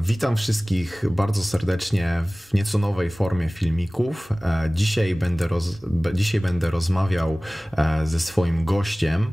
Witam wszystkich bardzo serdecznie w nieco nowej formie filmików. E, dzisiaj będę, roz, dzisiaj będę rozmawiał e, ze swoim gościem,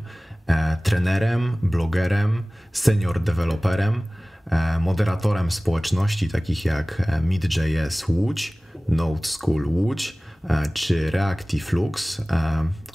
trenerem, blogerem, senior deweloperem, moderatorem społeczności takich jak Mid.js Łódź, Node School Łódź czy Reactiflux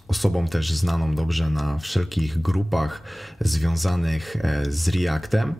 osobą też znaną dobrze na wszelkich grupach związanych z Reactem.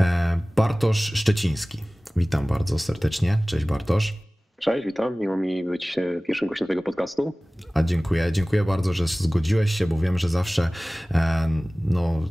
E, Bartosz Szczeciński. Witam bardzo serdecznie. Cześć Bartosz. Cześć, witam. Miło mi być e, pierwszym gościem Twojego podcastu. A dziękuję. Dziękuję bardzo, że zgodziłeś się, bo wiem, że zawsze e, no,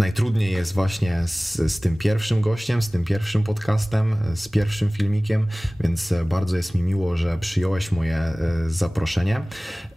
najtrudniej jest właśnie z, z, tym pierwszym gościem, z tym pierwszym podcastem, z pierwszym filmikiem, więc bardzo jest mi miło, że przyjąłeś moje e, zaproszenie.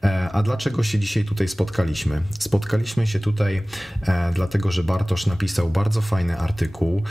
E, a dlaczego się dzisiaj tutaj spotkaliśmy? Spotkaliśmy się tutaj e, dlatego, że Bartosz napisał bardzo fajny artykuł.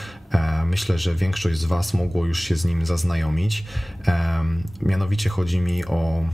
Myślę, że większość z Was mogło już się z nim zaznajomić. Mianowicie chodzi mi o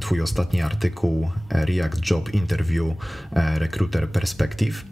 Twój ostatni artykuł React Job Interview Recruiter Perspective.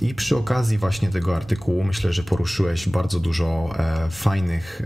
I przy okazji właśnie tego artykułu myślę, że poruszyłeś bardzo dużo e, fajnych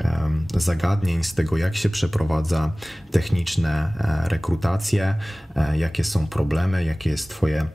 zagadnień z tego, jak się przeprowadza techniczne e, rekrutacje, e, jakie są problemy, jakie jest Twoje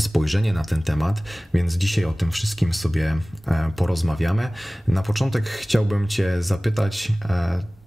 spojrzenie na ten temat, więc dzisiaj o tym wszystkim sobie porozmawiamy. Na początek chciałbym Cię zapytać,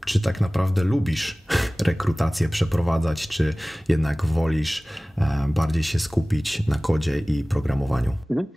czy tak naprawdę lubisz rekrutację przeprowadzać, czy jednak wolisz e, bardziej się skupić na kodzie i programowaniu? Mhm.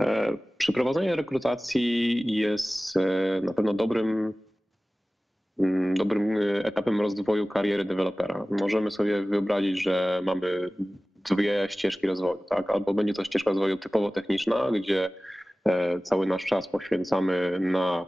E, przeprowadzenie rekrutacji jest e, na pewno dobrym mm, dobrym etapem rozwoju kariery dewelopera. Możemy sobie wyobrazić, że mamy dwie ścieżki rozwoju, tak? Albo będzie to ścieżka rozwoju typowo techniczna, gdzie cały nasz czas poświęcamy na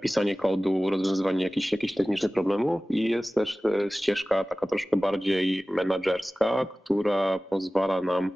pisanie kodu, rozwiązywanie jakichś, jakichś technicznych problemów i jest też e, ścieżka taka troszkę bardziej menadżerska, która pozwala nam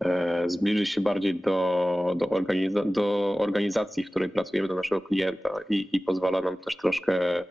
e, zbliżyć się bardziej do, do, organiza- do organizacji, w której pracujemy, do naszego klienta i, i pozwala nam też troszkę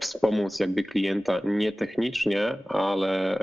wspomóc jakby klienta nie technicznie, ale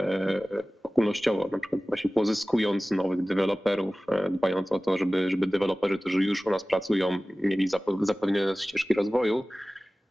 ogólnościowo, na przykład właśnie pozyskując nowych deweloperów, e, dbając o to, żeby, żeby deweloperzy, którzy już u nas pracują, mieli zapewnione ścieżki rozwoju.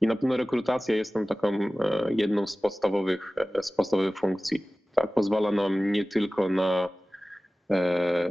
I na pewno rekrutacja jest tam taką e, jedną z podstawowych, e, z podstawowych funkcji. Tak? Pozwala nam nie tylko na,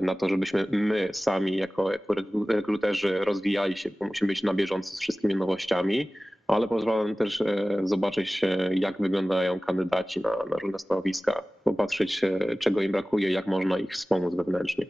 na to, żebyśmy my sami jako, jako rekruterzy rozwijali się, bo musimy być na bieżąco z wszystkimi nowościami, ale pozwala nam też e, zobaczyć, e, jak wyglądają kandydaci na, na różne stanowiska, popatrzeć, e, czego im brakuje, jak można ich wspomóc wewnętrznie.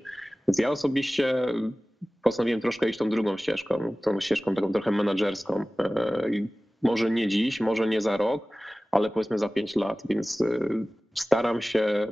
Więc ja osobiście postanowiłem troszkę iść tą drugą ścieżką, tą ścieżką taką trochę menedżerską. Może nie dziś, może nie za rok, ale powiedzmy za pięć lat, więc staram się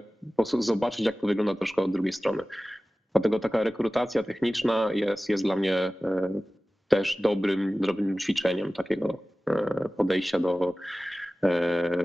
zobaczyć, jak to wygląda troszkę od drugiej strony. Dlatego taka rekrutacja techniczna jest, jest dla mnie też dobrym, dobrym ćwiczeniem takiego e, podejścia do,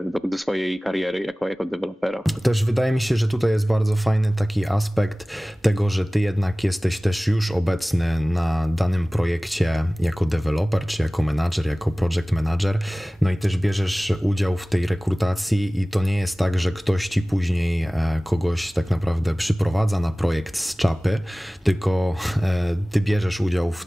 do, do, swojej kariery jako, jako dewelopera. Też wydaje mi się, że tutaj jest bardzo fajny taki aspekt tego, że ty jednak jesteś też już obecny na danym projekcie jako deweloper, czy jako menadżer, jako project manager, no i też bierzesz udział w tej rekrutacji i to nie jest tak, że ktoś ci później e, kogoś tak naprawdę przyprowadza na projekt z czapy, tylko e, ty bierzesz udział w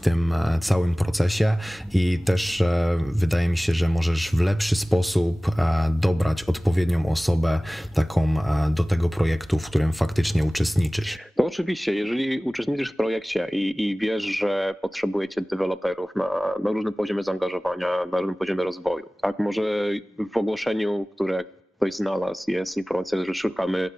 tym całym procesie i też wydaje mi się, że możesz w lepszy sposób sposób e, dobrać odpowiednią osobę taką e, do tego projektu, w którym faktycznie uczestniczysz? To oczywiście, jeżeli uczestniczysz w projekcie i, i wiesz, że potrzebujecie deweloperów na, na różnym poziomie zaangażowania, na różnym poziomie rozwoju, tak? Może w ogłoszeniu, które ktoś znalazł, jest informacja, że szukamy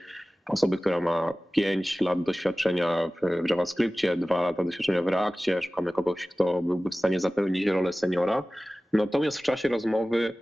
osoby, która ma 5 lat doświadczenia w JavaScriptie, 2 lata doświadczenia w Reakcie, szukamy kogoś, kto byłby w stanie zapełnić rolę seniora. Natomiast w czasie rozmowy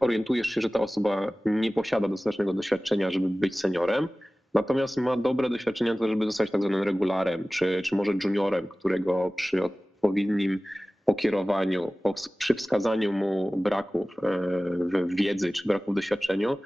orientujesz się, że ta osoba nie posiada dostatecznego doświadczenia, żeby być seniorem, natomiast ma dobre doświadczenia, to żeby zostać tak zwanym regularem, czy, czy może juniorem, którego przy odpowiednim pokierowaniu, przy wskazaniu mu braków e, wiedzy czy braków doświadczeniu,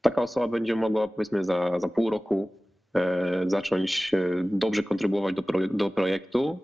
taka osoba będzie mogła powiedzmy za, za pół roku e, zacząć dobrze kontrybuować do, do projektu,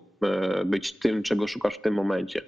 być tym, czego szukasz w tym momencie.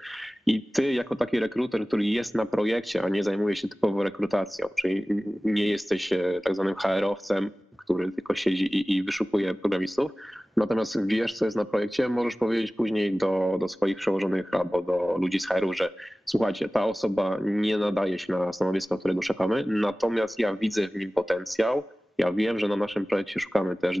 I ty, jako taki rekruter, który jest na projekcie, a nie zajmuje się typowo rekrutacją, czyli nie jesteś e, tak zwanym HR-owcem, który tylko siedzi i, i wyszukuje programistów. Natomiast wiesz, co jest na projekcie, możesz powiedzieć później do, do swoich przełożonych albo do ludzi z HR-u, że słuchajcie, ta osoba nie nadaje się na stanowisko, którego szukamy, natomiast ja widzę w nim potencjał. Ja wiem, że na naszym projekcie szukamy też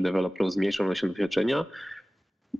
deweloperów z mniejszą ilością doświadczenia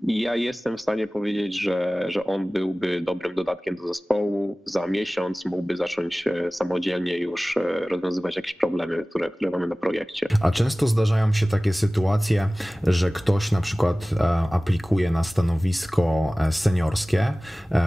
ja jestem w stanie powiedzieć, że, że on byłby dobrym dodatkiem do zespołu. Za miesiąc mógłby zacząć e, samodzielnie już e, rozwiązywać jakieś problemy, które, które mamy na projekcie. A często zdarzają się takie sytuacje, że ktoś na przykład e, aplikuje na stanowisko seniorskie,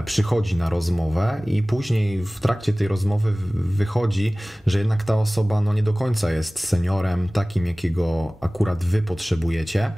przychodzi na rozmowę i później w trakcie tej rozmowy wychodzi, że jednak ta osoba no nie do końca jest seniorem takim, jakiego akurat wy potrzebujecie.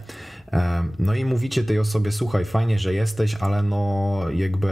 No i mówicie tej osobie, słuchaj, fajnie, że jesteś, ale no jakby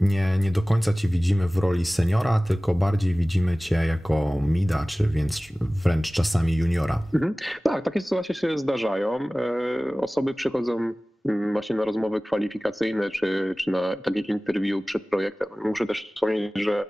nie, nie do końca cię widzimy w roli seniora, tylko bardziej widzimy cię jako mida, czy więc wręcz czasami juniora. Mhm. Tak, takie sytuacje się zdarzają. E, osoby przychodzą mm, właśnie na rozmowy kwalifikacyjne, czy, czy na takie interview przed projektem. Muszę też wspomnieć, że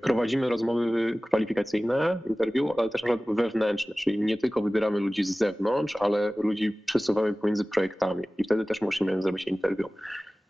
prowadzimy rozmowy kwalifikacyjne, interview, ale też wewnętrzne, czyli nie tylko wybieramy ludzi z zewnątrz, ale ludzi przesuwamy pomiędzy projektami i wtedy też musimy zrobić interview.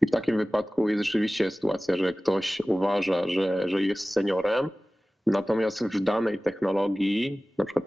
I w takim wypadku jest rzeczywiście sytuacja, że ktoś uważa, że, że jest seniorem, natomiast w danej technologii, na przykład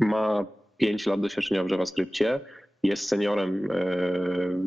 ma 5 lat doświadczenia w JavaScriptie, jest seniorem, e,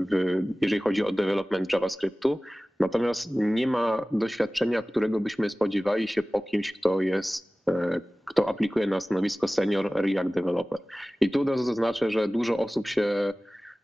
w, jeżeli chodzi o development JavaScriptu, natomiast nie ma doświadczenia, którego byśmy spodziewali się po kimś, kto jest, e, kto aplikuje na stanowisko senior React Developer. I tu od razu zaznaczę, że dużo osób się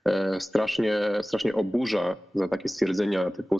e, strasznie, strasznie oburza za takie stwierdzenia typu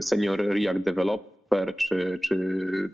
senior React Developer czy, czy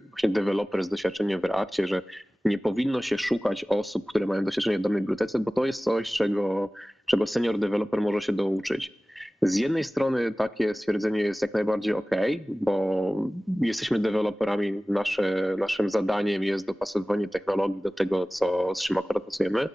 właśnie developer z doświadczeniem w Reakcie, że nie powinno się szukać osób, które mają doświadczenie w danej bibliotece, bo to jest coś, czego, czego senior developer może się douczyć. Z jednej strony takie stwierdzenie jest jak najbardziej ok, bo jesteśmy deweloperami, nasze, naszym zadaniem jest dopasowanie technologii do tego, co, z czym akurat pracujemy.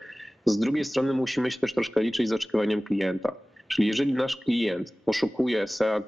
Z drugiej strony musimy się też troszkę liczyć z oczekiwaniem klienta. Czyli jeżeli nasz klient poszukuje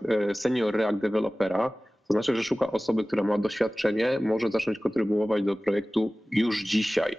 e, senior React Developera, to znaczy, że szuka osoby, która ma doświadczenie, może zacząć kontrybuować do projektu już dzisiaj.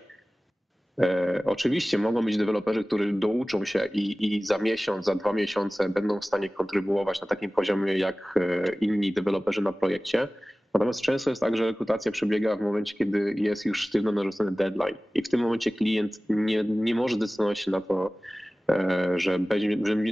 E, oczywiście mogą być deweloperzy, którzy douczą się i, i, za miesiąc, za dwa miesiące będą w stanie kontrybuować na takim poziomie jak e, inni deweloperzy na projekcie. Natomiast często jest tak, że rekrutacja przebiega w momencie, kiedy jest już sztywno narzucony deadline i w tym momencie klient nie, nie może decydować się na to, e, że,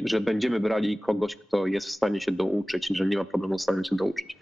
że, będziemy brali kogoś, kto jest w stanie się douczyć, że nie ma problemu z stanie się douczyć.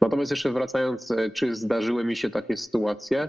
Natomiast jeszcze wracając, czy zdarzyły mi się takie sytuacje?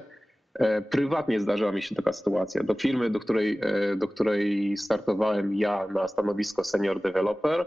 E, prywatnie zdarzyła mi się taka sytuacja. Do firmy, do której, e, do której startowałem ja na stanowisko senior developer,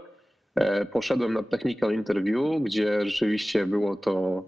poszedłem na technical interview, gdzie rzeczywiście było to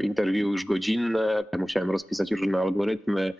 interview już godzinne. Musiałem rozpisać różne algorytmy,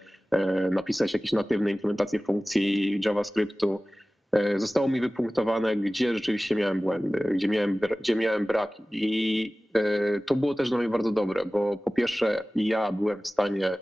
napisać jakieś natywne implementacje funkcji JavaScriptu. E, zostało mi wypunktowane, gdzie rzeczywiście miałem błędy, gdzie miałem, gdzie miałem braki. I e, to było też dla mnie bardzo dobre, bo po pierwsze ja byłem w stanie e,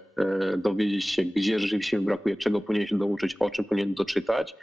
dowiedzieć się, gdzie rzeczywiście mi brakuje, czego powinien się douczyć, o czym powinien doczytać.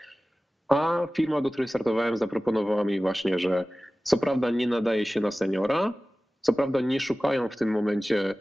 A firma, do której startowałem, zaproponowała mi właśnie, że co prawda nie nadaje się na seniora, co prawda nie szukają w tym momencie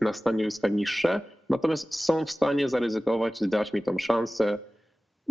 na stanowiska niższe, natomiast są w stanie zaryzykować, dać mi tą szansę,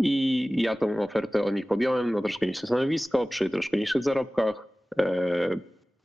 i ja tą ofertę od nich podjąłem na troszkę niższe stanowisko, przy troszkę niższych zarobkach. E,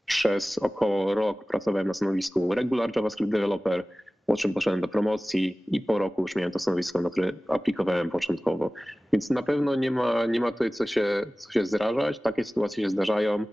przez około rok pracowałem na stanowisku regular JavaScript developer, po czym poszedłem do promocji i po roku już miałem to stanowisko, na które aplikowałem początkowo. Więc na pewno nie ma, nie ma tutaj co się, co się zrażać. Takie sytuacje się zdarzają.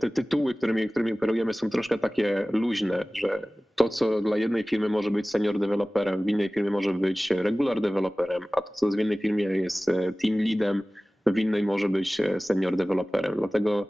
Te tytuły, którymi, którymi operujemy, są troszkę takie luźne, że to, co dla jednej firmy może być senior developerem, w innej firmie może być regular developerem, a to, co w jednej firmie jest e, team leadem, w innej może być e, senior developerem. Dlatego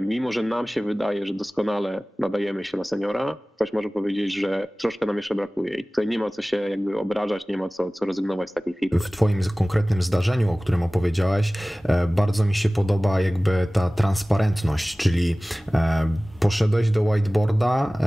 mimo, że nam się wydaje, że doskonale nadajemy się na seniora, ktoś może powiedzieć, że troszkę nam jeszcze brakuje i tutaj nie ma co się jakby obrażać, nie ma co, co rezygnować z takiej firmy. W twoim konkretnym zdarzeniu, o którym opowiedziałeś, e, bardzo mi się podoba jakby ta transparentność, czyli e, poszedłeś do whiteboarda,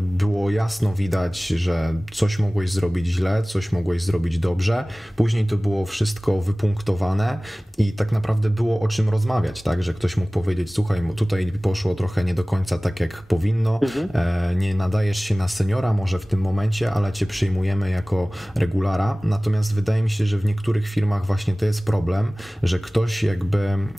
było jasno widać, że coś mogłeś zrobić źle, coś mogłeś zrobić dobrze, później to było wszystko wypunktowane i tak naprawdę było o czym rozmawiać, tak, że ktoś mógł powiedzieć, słuchaj, słuchaj, tutaj poszło trochę nie do końca tak jak powinno, mhm. E, nie nadajesz się na seniora może w tym momencie, ale cię przyjmujemy jako regulara. Natomiast wydaje mi się, że w niektórych firmach właśnie to jest problem, że ktoś jakby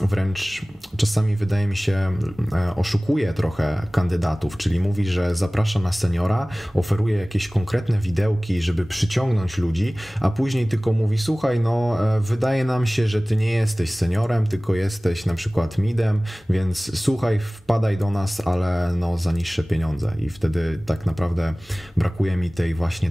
wręcz czasami wydaje mi się e, oszukuje trochę kandydatów, czyli mówi, że zaprasza na seniora, oferuje jakieś konkretne widełki, żeby przyciągnąć ludzi, a później tylko mówi: Słuchaj, no e, wydaje nam się, że ty nie jesteś seniorem, tylko jesteś na przykład midem, więc słuchaj, wpadaj do nas, ale no za niższe pieniądze. I wtedy tak naprawdę brakuje mi tej właśnie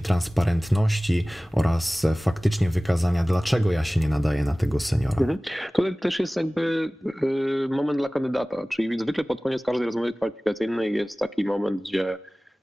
transparentności oraz faktycznie wykazania, dlaczego ja się nie nadaję na tego seniora. Mhm. Tutaj też jest jakby y, moment dla kandydata, czyli zwykle pod koniec każdej rozmowy kwalifikacyjnej jest taki moment, gdzie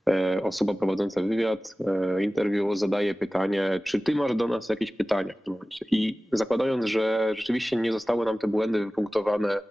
e, osoba prowadząca wywiad, e, interwiu zadaje pytanie, czy ty masz do nas jakieś pytania w tym momencie. I zakładając, że rzeczywiście nie zostały nam te błędy wypunktowane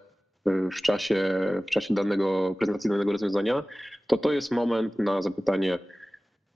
w czasie, w czasie danego prezentacji danego rozwiązania, to to jest moment na zapytanie,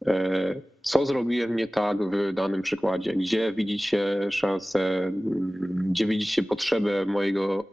E, co zrobiłem nie tak w danym przykładzie? Gdzie widzicie szansę, mm, gdzie widzicie potrzebę mojego,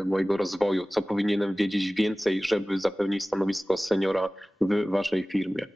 e, mojego rozwoju? Co powinienem wiedzieć więcej, żeby zapewnić stanowisko seniora w waszej firmie?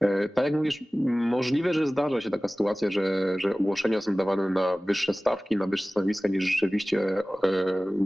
E, tak jak mówisz, możliwe, że zdarza się taka sytuacja, że, że ogłoszenia są dawane na wyższe stawki, na wyższe stanowiska niż rzeczywiście,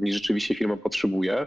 niż rzeczywiście firma potrzebuje.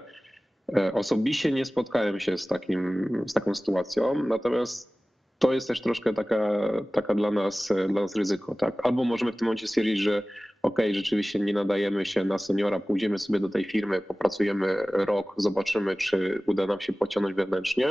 Osobiście nie spotkałem się z, takim, z taką sytuacją, natomiast to jest też troszkę taka, taka dla, nas, dla nas ryzyko. Tak? Albo możemy w tym momencie stwierdzić, że ok, rzeczywiście nie nadajemy się na seniora, pójdziemy sobie do tej firmy, popracujemy rok, zobaczymy, czy uda nam się pociągnąć wewnętrznie.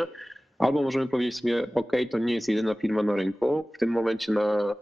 Albo możemy powiedzieć sobie, ok, to nie jest jedyna firma na rynku. W tym momencie na,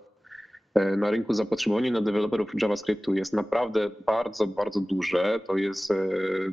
na rynku zapotrzebowanie na deweloperów JavaScriptu jest naprawdę bardzo, bardzo duże. To jest e,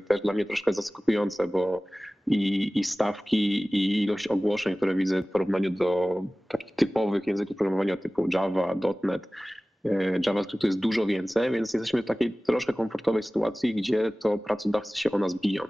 też dla mnie troszkę zaskakujące, bo i, i stawki, i ilość ogłoszeń, które widzę w porównaniu do takich typowych języków programowania typu Java, .NET, e, JavaScript jest dużo więcej, więc jesteśmy w takiej troszkę komfortowej sytuacji, gdzie to pracodawcy się o nas biją.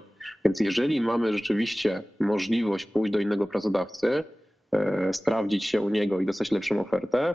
Więc jeżeli mamy rzeczywiście możliwość pójść do innego pracodawcy, e, sprawdzić się u niego i dostać lepszą ofertę,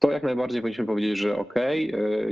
to jak najbardziej powinniśmy powiedzieć, że OK,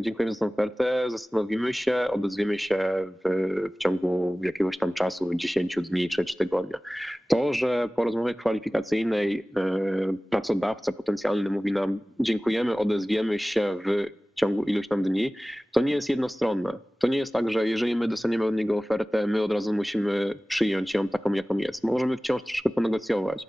dziękujemy za tę ofertę, zastanowimy się, odezwiemy się w, w, ciągu jakiegoś tam czasu, 10 dni czy, czy tygodnia. To, że po rozmowie kwalifikacyjnej e, pracodawca potencjalny mówi nam dziękujemy, odezwiemy się w ciągu iluś tam dni, to nie jest jednostronne. To nie jest tak, że jeżeli my dostaniemy od niego ofertę, my od razu musimy przyjąć ją taką, jaką jest. Możemy wciąż troszkę ponegocjować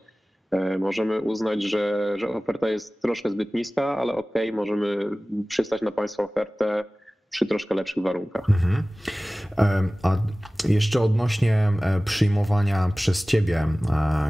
możemy uznać, że, że oferta jest troszkę zbyt niska, ale ok, możemy przystać na Państwa ofertę przy troszkę lepszych warunkach. Mhm. E, a jeszcze odnośnie e, przyjmowania przez Ciebie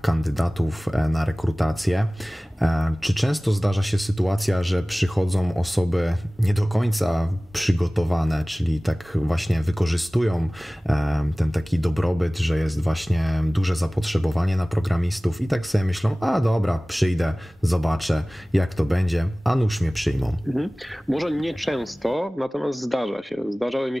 kandydatów na rekrutację, E, czy często zdarza się sytuacja, że przychodzą osoby nie do końca przygotowane, czyli tak właśnie wykorzystują e, ten taki dobrobyt, że jest właśnie duże zapotrzebowanie na programistów i tak sobie myślą, a dobra, przyjdę, zobaczę jak to będzie, a nuż mnie przyjmą. Mhm. Może nie często, natomiast zdarza się. Zdarzały mi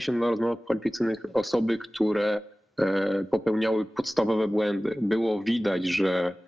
się na rozmowach kwalifikacyjnych osoby, które e, popełniały podstawowe błędy. Było widać, że E,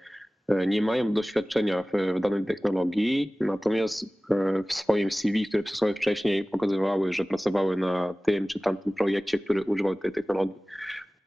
nie mają doświadczenia w, w danej technologii, natomiast e, w swoim CV, które przesłały wcześniej, pokazywały, że pracowały na tym czy tamtym projekcie, który używał tej technologii.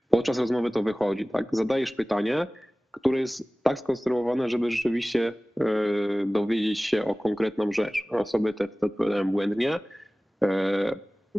Podczas rozmowy to wychodzi, tak? Zadajesz pytanie, które jest tak skonstruowane, żeby rzeczywiście e, dowiedzieć się o konkretną rzecz. Osoby te odpowiadają błędnie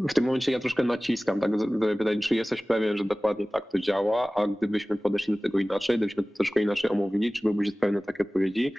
w tym momencie ja troszkę naciskam, tak? Pytanie, czy jesteś pewien, że dokładnie tak to działa, a gdybyśmy podeszli do tego inaczej, gdybyśmy to troszkę inaczej omówili, czy byłbyś pewny takie odpowiedzi?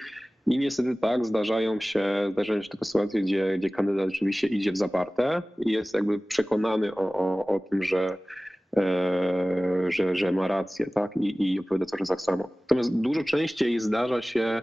I niestety tak, zdarzają się, zdarzają się takie sytuacje, gdzie, gdzie kandydat rzeczywiście idzie w zaparte i jest jakby przekonany o, o, o tym, że, e, że, że ma rację, tak? I, i opowiada cały czas tak samo. Natomiast dużo częściej zdarza się,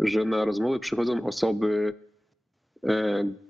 że na rozmowy przychodzą osoby,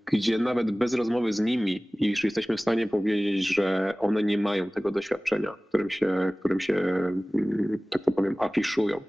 gdzie nawet bez rozmowy z nimi, iż jesteśmy w stanie powiedzieć, że one nie mają tego doświadczenia, którym się, którym się mm, tak to powiem, afiszują.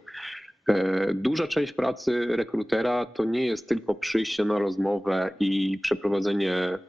E, duża część pracy rekrutera to nie jest tylko przyjście na rozmowę i przeprowadzenie e,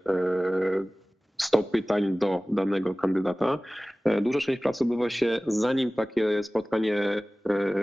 100 pytań do danego kandydata. E, duża część pracy odbywa się zanim takie spotkanie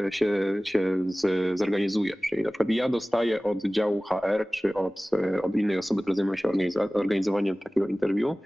e, się, się zorganizuje. Czyli na przykład ja dostaję od działu HR czy od, e, od innej osoby, która zajmuje się organizowaniem takiego interwiu,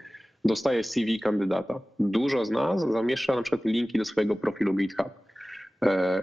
dostaje CV kandydata. Dużo z nas zamieszcza na przykład linki do swojego profilu GitHub.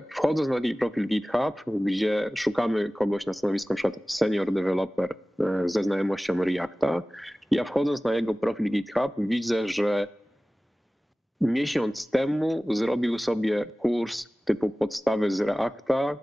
Wchodząc na taki profil GitHub, gdzie szukamy kogoś na stanowisku np. senior developer ze znajomością Reacta, ja wchodząc na jego profil GitHub widzę, że miesiąc temu zrobił sobie kurs typu podstawy z Reacta,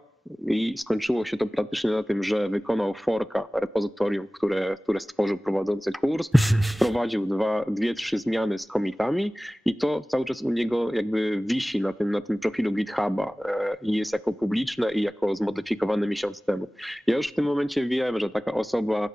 i skończyło się to praktycznie na tym, że wykonał forka repozytorium, które, które stworzył prowadzący kurs, wprowadził dwa, dwie, trzy zmiany z komitami i to cały czas u niego jakby wisi na tym, na tym profilu GitHuba e, i jest jako publiczne i jako zmodyfikowane miesiąc temu. Ja już w tym momencie wiem, że taka osoba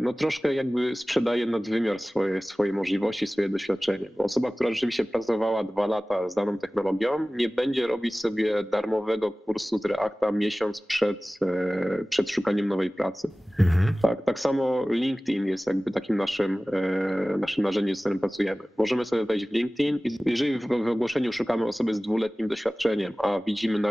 no troszkę jakby sprzedaje nadwymiar swoje, swoje możliwości, swoje doświadczenie. Osoba, która rzeczywiście pracowała dwa lata z daną technologią, nie będzie robić sobie darmowego kursu z Reacta miesiąc przed, e, przed szukaniem nowej pracy. Mhm. Tak, tak samo LinkedIn jest jakby takim naszym, e, naszym narzędziem, z którym pracujemy. Możemy sobie wejść w LinkedIn i jeżeli w, w ogłoszeniu szukamy osoby z dwuletnim doświadczeniem, a widzimy na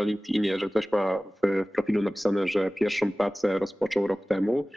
LinkedInie, że ktoś ma w, w profilu napisane, że pierwszą pracę rozpoczął rok temu,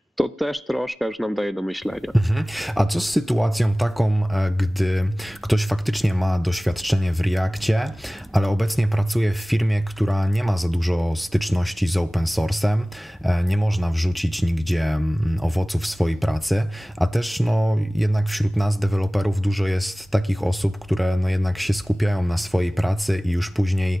to też troszkę już nam daje do myślenia. Mhm. A co z sytuacją taką, e, gdy ktoś faktycznie ma doświadczenie w Reakcie, ale obecnie pracuje w firmie, która nie ma za dużo styczności z open source'em, e, nie można wrzucić nigdzie mm, owoców swojej pracy, a też no, jednak wśród nas, deweloperów, dużo jest takich osób, które no, jednak się skupiają na swojej pracy i już później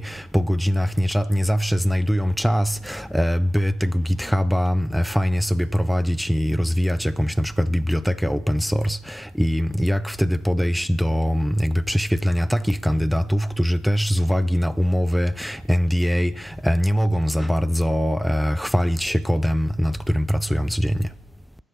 po godzinach nie, nie zawsze znajdują czas, e, by tego GitHuba fajnie sobie prowadzić prowadzić i rozwijać jakąś na przykład bibliotekę open source i jak wtedy podejść do jakby prześwietlenia takich kandydatów, którzy też z uwagi na umowy NDA e, nie mogą za bardzo e, chwalić się kodem, nad którym pracują codziennie.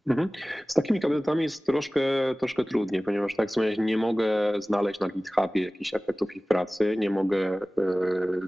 Mhm. Z takimi kandydatami jest troszkę, troszkę trudniej, ponieważ tak jak nie mogę znaleźć na GitHubie jakichś efektów ich pracy, nie mogę, e,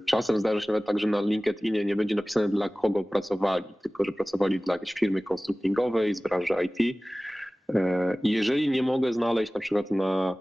czasem zdarza się nawet tak, że na LinkedInie nie będzie napisane dla kogo pracowali, tylko że pracowali dla jakiejś firmy konstruktingowej z branży IT. I jeżeli nie mogę znaleźć na przykład na,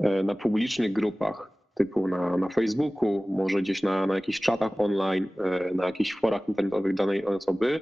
e, na publicznych grupach, typu na, na Facebooku, może gdzieś na, na jakichś czatach online, na jakichś forach internetowych danej osoby,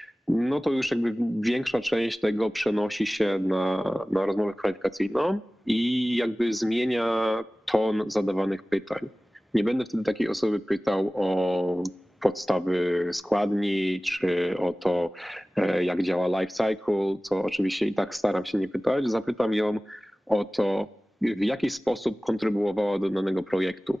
no to już jakby większa część tego przenosi się na, na rozmowę kwalifikacyjną i jakby zmienia ton zadawanych pytań. Nie będę wtedy takiej osoby pytał o podstawy składni, czy o to, e, jak działa life cycle, co oczywiście i tak staram się nie pytać. Zapytam ją o to, w jaki sposób kontynuowała do danego projektu,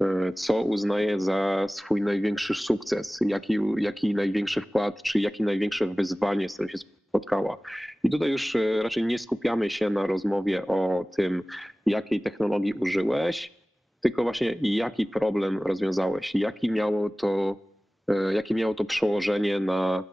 e, co uznaje za swój największy sukces, jaki, jaki największy wkład, czy jaki największe wyzwanie, z którym się spotkała. I tutaj już e, raczej nie skupiamy się na rozmowie o tym, jakiej technologii użyłeś, tylko właśnie jaki problem rozwiązałeś, jaki miało to, e, jakie miało to przełożenie na,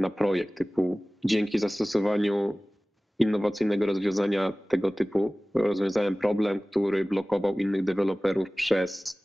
na projekt, typu dzięki zastosowaniu innowacyjnego rozwiązania tego typu. Rozwiązałem problem, który blokował innych deweloperów przez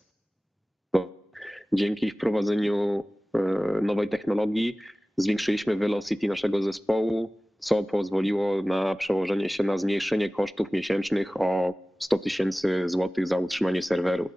dzięki wprowadzeniu e, nowej technologii zwiększyliśmy velocity naszego zespołu, co pozwoliło na przełożenie się na zmniejszenie kosztów miesięcznych o 100 tysięcy złotych za utrzymanie serweru.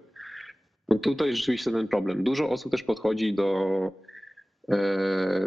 No tutaj rzeczywiście ten problem. Dużo osób też podchodzi do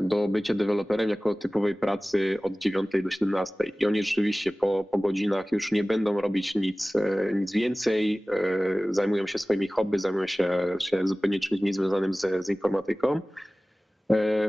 do bycia deweloperem jako typowej pracy od 9 do 17. I oni rzeczywiście po, po godzinach już nie będą robić nic, e, nic więcej, e, zajmują się swoimi hobby, zajmują się, się zupełnie czymś niezwiązanym z, z informatyką.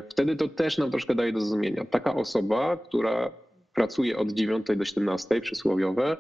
Wtedy to też nam troszkę daje do zrozumienia. Taka osoba, która pracuje od 9 do 17 przysłowiowe,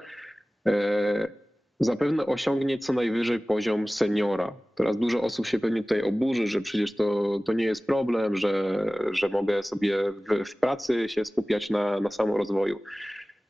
zapewne osiągnie co najwyżej poziom seniora. Teraz dużo osób się pewnie tutaj oburzy, że przecież to, to nie jest problem, że, że mogę sobie w, w pracy się skupiać na, na samorozwoju.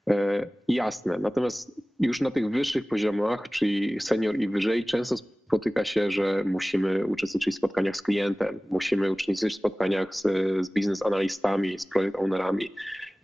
E, jasne. Natomiast już na tych wyższych poziomach, czyli senior i wyżej, często spotyka się, że musimy uczestniczyć w spotkaniach z klientem, musimy uczestniczyć w spotkaniach z, z biznes analistami, z projekt ownerami,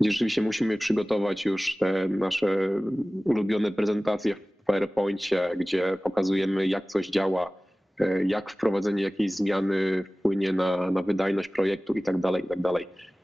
gdzie rzeczywiście musimy przygotować już te nasze ulubione prezentacje PowerPoincie, gdzie pokazujemy, jak coś działa, e, jak wprowadzenie jakiejś zmiany wpłynie na, na wydajność projektu i tak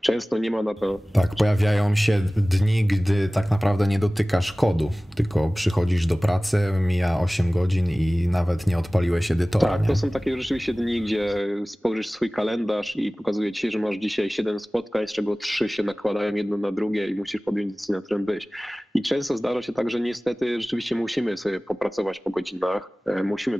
często nie ma na to. Tak, pojawiają się dni, gdy tak naprawdę nie dotykasz kodu, tylko przychodzisz do pracy, mija 8 godzin i nawet nie odpaliłeś edytora. Tak, nie? to są takie rzeczywiście dni, gdzie spojrzysz swój kalendarz i pokazuje ci, że masz dzisiaj 7 spotkań, z czego 3 się nakładają jedno na drugie i musisz podjąć decyzję, na którym być. I często zdarza się tak, że niestety rzeczywiście musimy sobie popracować po godzinach, e, musimy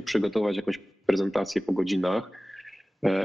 przygotować jakąś prezentację po godzinach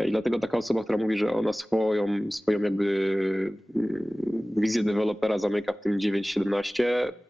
I dlatego taka osoba, która mówi, że ona swoją, swoją jakby mm, wizję dewelopera zamyka w tym 9.17,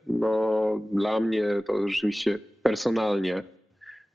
no dla mnie to rzeczywiście personalnie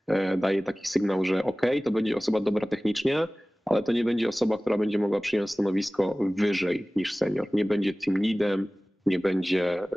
e, daje taki sygnał, że ok, to będzie osoba dobra technicznie, ale to nie będzie osoba, która będzie mogła przyjąć stanowisko wyżej niż senior. Nie będzie team leadem, nie będzie e,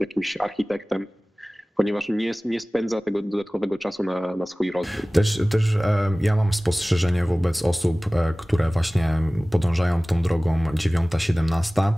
jakimś architektem ponieważ nie, nie spędza tego dodatkowego czasu na, na swój rozwój. Też, też e, ja mam spostrzeżenie wobec osób, e, które właśnie podążają tą drogą 9-17,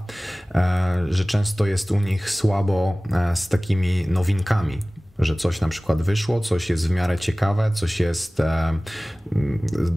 e, że często jest u nich słabo z takimi nowinkami że coś na przykład wyszło, coś jest w miarę ciekawe, coś jest,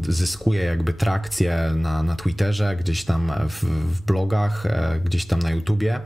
zyskuje jakby trakcję na, na Twitterze, gdzieś tam w, w blogach, e, gdzieś tam na YouTubie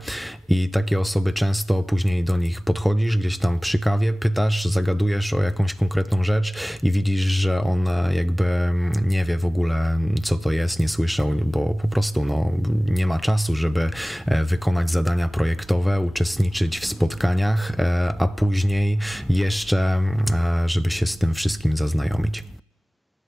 i takie osoby często później do nich podchodzisz, gdzieś tam przy kawie, pytasz, zagadujesz o jakąś konkretną rzecz i widzisz, że on jakby nie wie w ogóle, co to jest, nie słyszał, bo po prostu no, nie ma czasu, żeby e, wykonać zadania projektowe, uczestniczyć w spotkaniach, a później jeszcze, e, żeby się z tym wszystkim zaznajomić.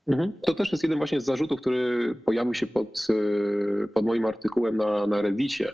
Mhm. To też jest jeden właśnie z zarzutów, który pojawił się pod, e, pod moim artykułem na, na Reddicie,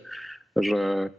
że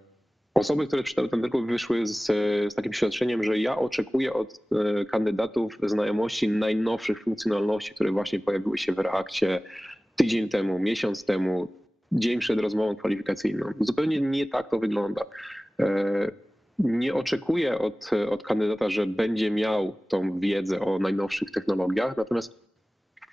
osoby, które czytały ten artykuł wyszły z, z takim świadczeniem, że ja oczekuję od e, kandydatów znajomości najnowszych funkcjonalności, które właśnie pojawiły się w reakcie tydzień temu, miesiąc temu, dzień przed rozmową kwalifikacyjną. Zupełnie nie tak to wygląda nie oczekuję od, od kandydata, że będzie miał tą wiedzę o najnowszych technologiach, natomiast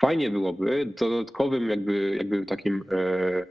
fajnie byłoby dodatkowym jakby, jakby takim e,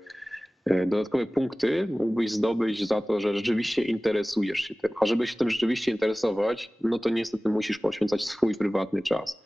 e, dodatkowe punkty mógłbyś zdobyć za to, że rzeczywiście interesujesz się tym. A żeby się tym rzeczywiście interesować, no to niestety musisz poświęcać swój prywatny czas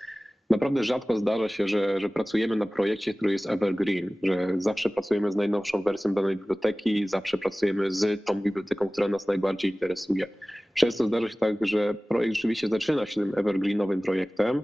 naprawdę rzadko zdarza się, że, że pracujemy na projekcie, który jest evergreen, że zawsze pracujemy z najnowszą wersją danej biblioteki, zawsze pracujemy z tą biblioteką, która nas najbardziej interesuje. Często zdarza się tak, że projekt rzeczywiście zaczyna się tym evergreenowym projektem,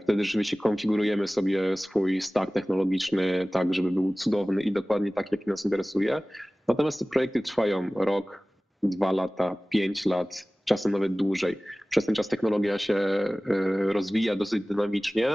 Wtedy rzeczywiście konfigurujemy sobie swój stack technologiczny tak, żeby był cudowny i dokładnie tak, jaki nas interesuje. Natomiast te projekty trwają rok, dwa lata, pięć lat, czasem nawet dłużej. Przez ten czas technologia się e, rozwija dosyć dynamicznie,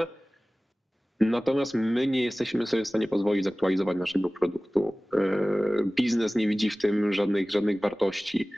natomiast my nie jesteśmy sobie w stanie pozwolić zaktualizować naszego produktu. E, biznes nie widzi w tym żadnych, żadnych wartości.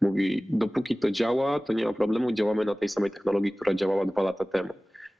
Mówi, dopóki to działa, to nie ma problemu, działamy na tej samej technologii, która działała dwa lata temu.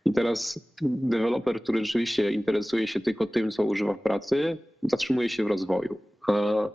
I teraz deweloper, który rzeczywiście interesuje się tylko tym, co używa w pracy, zatrzymuje się w rozwoju. A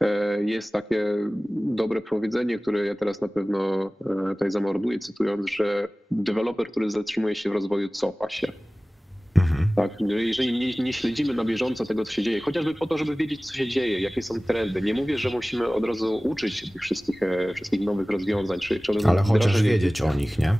E, jest takie dobre powiedzenie, które ja teraz na pewno e, tutaj zamorduję, cytując, że deweloper, który zatrzymuje się w rozwoju, cofa się. Mhm. Tak, jeżeli nie, nie, śledzimy na bieżąco tego, co się dzieje, chociażby po to, żeby wiedzieć, co się dzieje, jakie są trendy. Nie mówię, że musimy od razu uczyć się tych wszystkich, e, wszystkich nowych rozwiązań. Czy, czy Ale chociaż wiedzieć o nich, nie?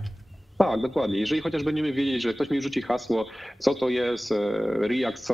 Tak, dokładnie. Jeżeli chociaż będziemy wiedzieć, że ktoś mi rzuci hasło, co to jest React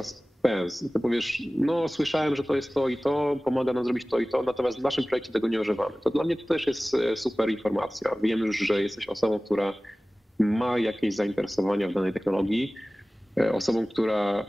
Pens. I ty powiesz, no słyszałem, że to jest to i to, pomaga nam zrobić to i to, natomiast w naszym projekcie tego nie używamy. To dla mnie to też jest e, super informacja. Wiem już, że jesteś osobą, która ma jakieś zainteresowania w danej technologii, e, osobą, która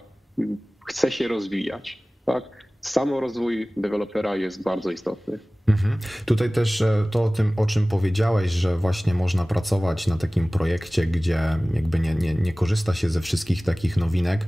chce się rozwijać. Tak? Samorozwój dewelopera jest bardzo istotny. Mhm. Tutaj też e, to o tym, o czym powiedziałeś, że właśnie można pracować na takim projekcie, gdzie jakby nie, nie, nie korzysta się ze wszystkich takich nowinek,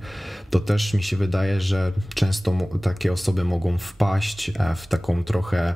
to też mi się wydaje, że często takie osoby mogą wpaść e, w taką trochę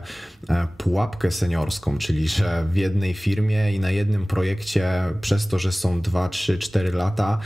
e, pułapkę seniorską, czyli że w jednej firmie i na jednym projekcie przez to, że są 2, 3, 4 lata,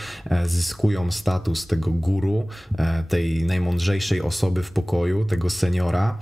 zyskują status tego guru, tej najmądrzejszej osoby w pokoju, tego seniora,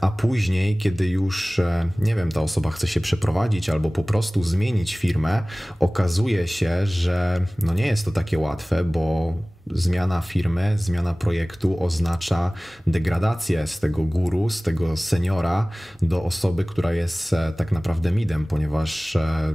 a później kiedy już, e, nie wiem, ta osoba chce się przeprowadzić albo po prostu zmienić firmę, okazuje się, że no nie jest to takie łatwe, bo zmiana firmy, zmiana projektu oznacza degradację z tego guru, z tego seniora do osoby, która jest e, tak naprawdę midem, ponieważ e,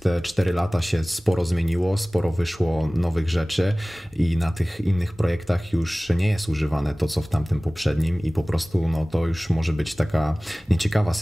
te 4 lata się sporo zmieniło, sporo wyszło nowych rzeczy i na tych innych projektach już nie jest używane to, co w tamtym poprzednim i po prostu no, to już może być taka nieciekawa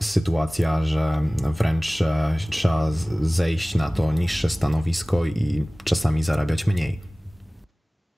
sytuacja, że wręcz e, trzeba zejść na to niższe stanowisko i czasami zarabiać mniej.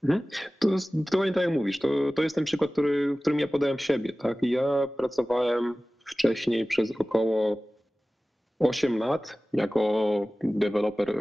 Mhm. To jest dokładnie tak jak mówisz. To, to jest ten przykład, który, którym ja podałem siebie. Tak? Ja pracowałem wcześniej przez około 8 lat jako deweloper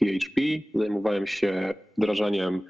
PHP. E, Zajmowałem się wdrażaniem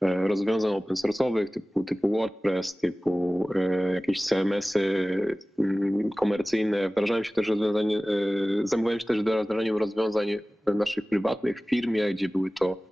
e, rozwiązań open source'owych typu, typu WordPress, typu e, jakieś CMS-y mm, komercyjne. Wdrażałem się też rozwiązań, zajmowałem się też wdrażaniem rozwiązań naszych prywatnych w firmie, gdzie były to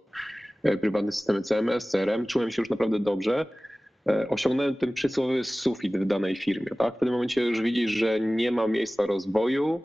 prywatne systemy CMS, CRM. Czułem się już naprawdę dobrze. Osiągnąłem ten przysłowiowy sufit w danej firmie. Tak? W tym momencie już widzisz, że nie ma miejsca rozwoju,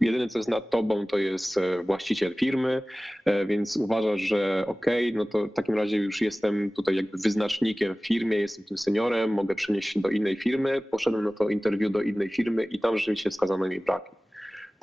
jedyne co jest nad tobą to jest e, właściciel firmy, e, więc uważasz, że okej, okay, no to w takim razie już jestem tutaj jakby wyznacznikiem w firmie, jestem tym seniorem, mogę przenieść się do innej firmy, poszedłem na to interview do innej firmy i tam rzeczywiście wskazano mi braki.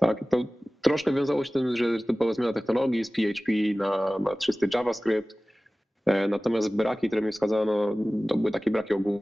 Tak, to troszkę wiązało się z tym, że typowa zmiana technologii z PHP na, na czysty JavaScript, e, natomiast braki, które mi wskazano, to były takie braki ogólne,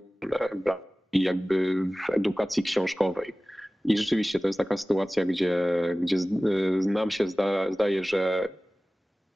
braki jakby w edukacji książkowej i rzeczywiście to jest taka sytuacja, gdzie, gdzie nam się zda, zdaje, że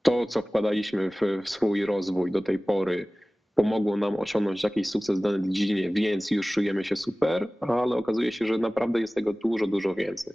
to, co wkładaliśmy w, w swój rozwój do tej pory, pomogło nam osiągnąć jakiś sukces w danej dziedzinie, więc już czujemy się super, ale okazuje się, że naprawdę jest tego dużo, dużo więcej.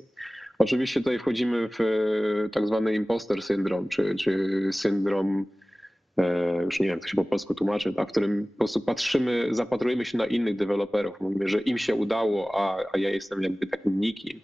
Oczywiście tutaj wchodzimy w tak zwany imposter syndrom, czy, czy syndrom E, już nie wiem, jak to się po polsku tłumaczy, a w którym po prostu patrzymy, zapatrujemy się na innych deweloperów. Mówimy, że im się udało, a, a ja jestem jakby takim nikim.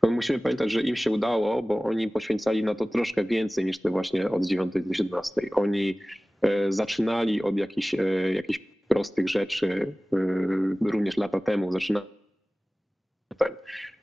To musimy pamiętać, że im się udało, bo oni poświęcali na to troszkę więcej niż te właśnie od 9 do 17. Oni e, zaczynali od jakichś, e, jakichś prostych rzeczy również lata temu. Zaczynali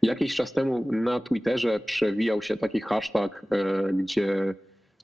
Jakiś czas temu na Twitterze przewijał się taki hashtag, gdzie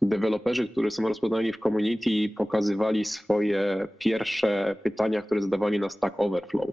deweloperzy, którzy są rozpoznani w community, pokazywali swoje pierwsze pytania, które zadawali na Stack Overflow.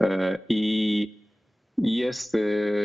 E, I jest e,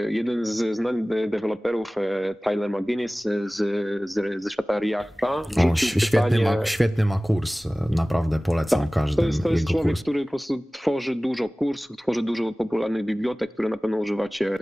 jeden z znanych deweloperów, e, Tyler McGuinness z, z, ze świata Reacta. O, świetny, pytanie... ma, świetny ma kurs, naprawdę polecam tak, każdym To jest, to jest człowiek, kurs. który po prostu tworzy dużo kursów, tworzy dużo popularnych bibliotek, które na pewno używacie.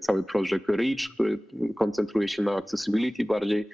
Cały projekt Reach, który koncentruje się na accessibility bardziej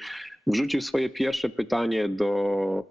wrzucił swoje pierwsze pytanie do,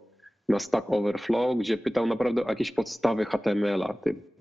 na Stack Overflow, gdzie pytał naprawdę o jakieś podstawy HTML-a, typu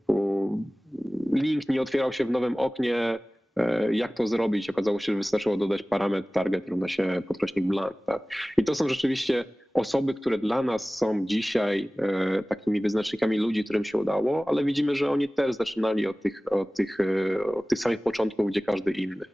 link nie otwierał się w nowym oknie, e, jak to zrobić? Okazało się, że wystarczyło dodać parametr target równa się podkreśnik blank. Tak? I to są rzeczywiście osoby, które dla nas są dzisiaj e, takimi wyznacznikami ludzi, którym się udało, ale widzimy, że oni też zaczynali od tych, od tych, e, od tych samych początków, gdzie każdy inny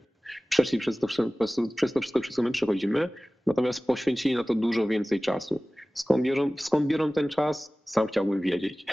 przeszli przez to, przez to wszystko, przez co my przechodzimy, natomiast poświęcili na to dużo więcej czasu. Skąd biorą, skąd biorą ten czas? Sam chciałbym wiedzieć.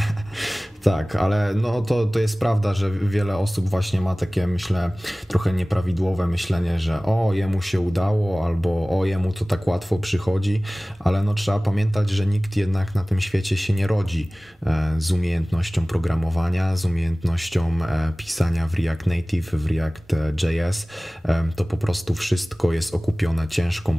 tak, ale no to, to jest prawda, że wiele osób właśnie ma takie, myślę, trochę nieprawidłowe myślenie, że o, jemu się udało, albo o, jemu to tak łatwo przychodzi, ale no trzeba pamiętać, że nikt jednak na tym świecie się nie rodzi e, z umiejętnością programowania, z umiejętnością e, pisania w React Native, w React JS. E, to po prostu wszystko jest okupione ciężką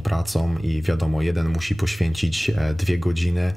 pracą i wiadomo, jeden musi poświęcić dwie godziny,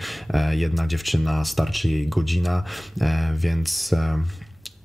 jedna dziewczyna starczy jej godzina, e, więc e,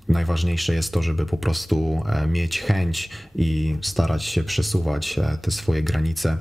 najważniejsze jest to, żeby po prostu e, mieć chęć i starać się przesuwać te swoje granice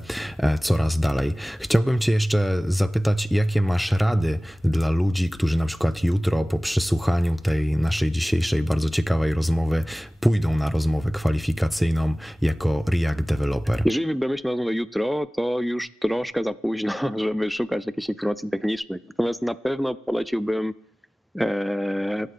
coraz dalej. Chciałbym Cię jeszcze zapytać, jakie masz rady dla ludzi, którzy na przykład jutro po przesłuchaniu tej naszej dzisiejszej bardzo ciekawej rozmowy pójdą na rozmowę kwalifikacyjną jako React Developer? Jeżeli wybramy się na rozmowę jutro, to już troszkę za późno, żeby szukać jakichś informacji technicznych. Natomiast na pewno poleciłbym e,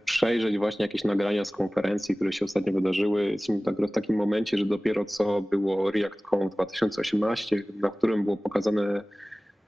przejrzeć właśnie jakieś nagrania z konferencji, które się ostatnio wydarzyły. Jesteśmy tak w takim momencie, że dopiero co było ReactConf 2018, na którym było pokazane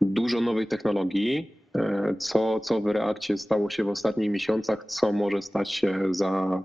dużo nowej technologii, e, co, co w Reakcie stało się w ostatnich miesiącach, co może stać się za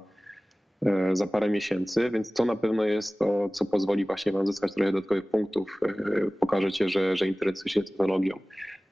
E, za parę miesięcy, więc to na pewno jest to, co pozwoli właśnie Wam zyskać trochę dodatkowych punktów, e, pokażecie, że, że interesuje się technologią.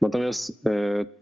Natomiast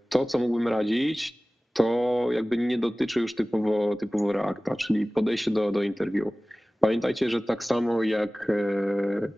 to, co mógłbym radzić, to jakby nie dotyczy już typowo, typowo Reacta, czyli podejście do, do interview. Pamiętajcie, że tak samo jak, e,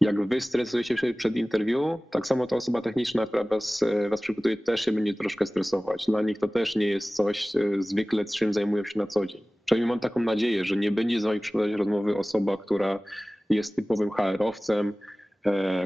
jak wy stresujecie się przed interview, tak samo ta osoba techniczna, która was, e, was przygotuje, też się będzie troszkę stresować. Dla nich to też nie jest coś e, zwykle, z czym zajmują się na co dzień. Przynajmniej mam taką nadzieję, że nie będzie z wami przeprowadzać rozmowy osoba, która jest typowym HR-owcem,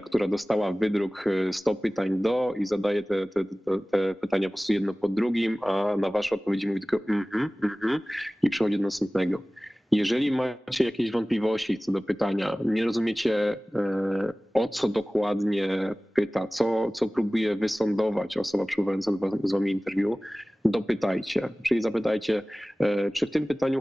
która dostała wydruk 100 pytań do i zadaje te, te, te, pytania po prostu jedno po drugim, a na wasze odpowiedzi mówi tylko mm mhm mm i przechodzi do następnego. Jeżeli macie jakieś wątpliwości co do pytania, nie rozumiecie e, o co dokładnie pyta, co, co próbuje wysądować osoba przeprowadzająca z wami interview, dopytajcie. Czyli zapytajcie, e, czy w tym pytaniu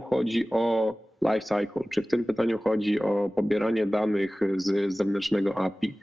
chodzi o life cycle, czy w tym pytaniu chodzi o pobieranie danych z zewnętrznego API.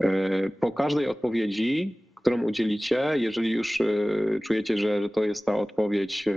E, po każdej odpowiedzi, którą udzielicie, jeżeli już czujecie, że to jest ta odpowiedź,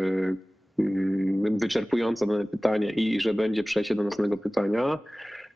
Mm, wyczerpująca dane pytanie i że będzie przejście do następnego pytania,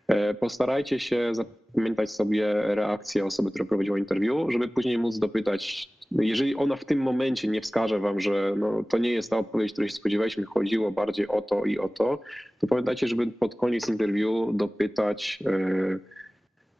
e, postarajcie się zapamiętać sobie reakcję osoby, która prowadziła interwiu, żeby później móc dopytać, jeżeli ona w tym momencie nie wskaże wam, że no, to nie jest ta odpowiedź, której się spodziewaliśmy, chodziło bardziej o to i o to, to pamiętajcie, żeby pod koniec interwiu dopytać e,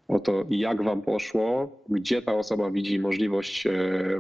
o to, jak wam poszło, gdzie ta osoba widzi możliwość e,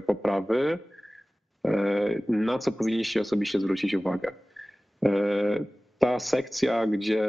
poprawy, na co powinniście osobiście zwrócić uwagę. E, ta sekcja, gdzie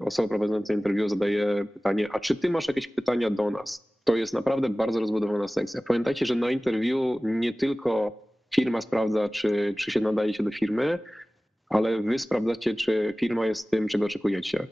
osoba prowadząca interwiu zadaje pytanie, a czy ty masz jakieś pytania do nas? To jest naprawdę bardzo rozbudowana sekcja. Pamiętajcie, że na interwiu nie tylko firma sprawdza, czy, czy się nadajecie do firmy, ale wy sprawdzacie, czy firma jest tym, czego oczekujecie.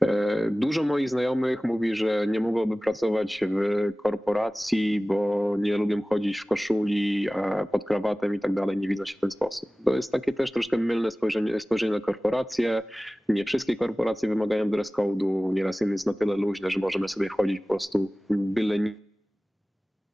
E, dużo moich znajomych mówi, że nie mogłoby pracować w korporacji, bo nie lubią chodzić w koszuli pod krawatem i tak dalej, nie widzą się w ten sposób. To jest takie też troszkę mylne spojrzenie, spojrzenie na korporacje. Nie wszystkie korporacje wymagają dress code'u, nieraz jest na tyle luźne, że możemy sobie wchodzić po prostu byle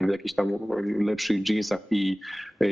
w jakichś tam lepszych jeansach i,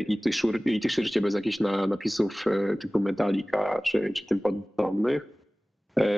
i, t-shircie bez jakichś napisów e, typu Metallica czy, czy tym podobnych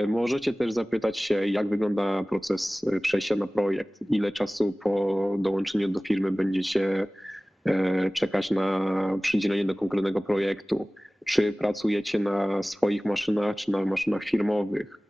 możecie też zapytać się, jak wygląda proces e, przejścia na projekt, ile czasu po dołączeniu do firmy będziecie e, czekać na przydzielenie do konkretnego projektu, czy pracujecie na swoich maszynach, czy na maszynach firmowych,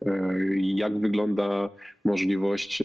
jak wygląda możliwość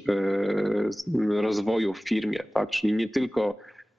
rozwoju w firmie, tak? Czyli nie tylko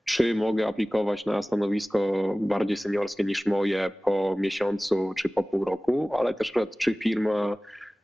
czy mogę aplikować na stanowisko bardziej seniorskie niż moje po miesiącu czy po pół roku, ale też czy firma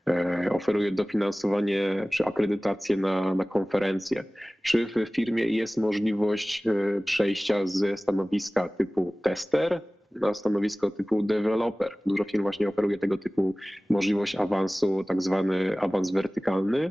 e, oferuje dofinansowanie czy akredytację na, na konferencje. Czy w firmie jest możliwość e, przejścia ze stanowiska typu tester na stanowisko typu developer. Dużo firm właśnie oferuje tego typu możliwość awansu, tak zwany awans wertykalny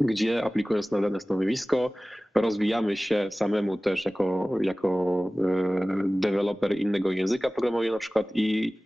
gdzie aplikując na dane stanowisko, rozwijamy się samemu też jako, jako e, deweloper innego języka programowania na przykład i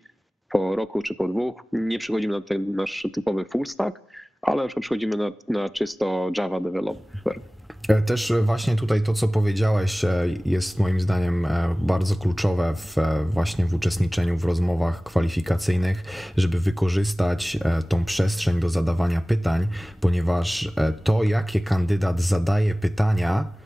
po roku czy po dwóch nie przechodzimy na ten nasz typowy full stack, ale przykład przechodzimy na, na czysto Java developer. E, też właśnie tutaj to, co powiedziałeś, e, jest moim zdaniem e, bardzo kluczowe w, właśnie w uczestniczeniu w rozmowach kwalifikacyjnych, żeby wykorzystać tą przestrzeń do zadawania pytań, ponieważ to, jakie kandydat zadaje pytania,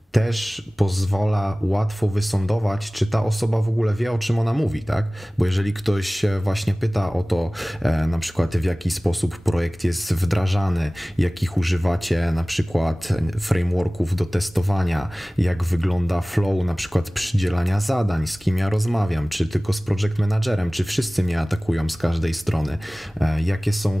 też pozwala łatwo wysądować, czy ta osoba w ogóle wie, o czym ona mówi, tak? Bo jeżeli ktoś właśnie pyta o to, e, na przykład w jaki sposób projekt jest wdrażany, jakich używacie na przykład frameworków do testowania, jak wygląda flow na przykład przydzielania zadań, z kim ja rozmawiam, czy tylko z project managerem, czy wszyscy mnie atakują z każdej strony, e, jakie są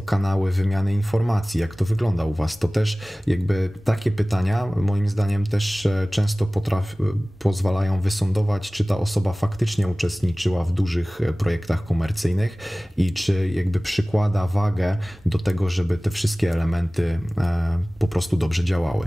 kanały wymiany informacji, jak to wygląda u was, to też jakby takie pytania moim zdaniem też e, często potraf, pozwalają wysądować, czy ta osoba faktycznie uczestniczyła w dużych e, projektach komercyjnych i czy jakby przykłada wagę do tego, żeby te wszystkie elementy e, po prostu dobrze działały.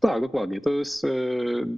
Tak, dokładnie. To jest e,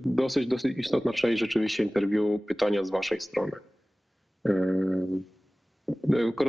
dosyć, dosyć istotna część rzeczywiście interwiu, pytania z waszej strony.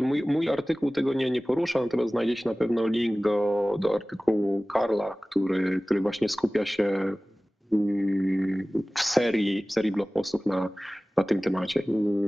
Mój, mój, artykuł tego nie, nie porusza, natomiast znajdziecie na pewno link do, do artykułu Karla, który, który właśnie skupia się w serii, w serii blog postów na, na tym temacie.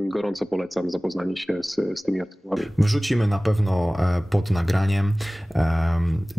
Gorąco polecam zapoznanie się z, z tymi artykułami. Wrzucimy na pewno e, pod nagraniem.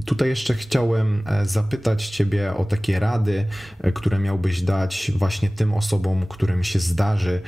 Tutaj jeszcze chciałem e, zapytać Ciebie o takie rady, e, które miałbyś dać właśnie tym osobom, którym się zdarzy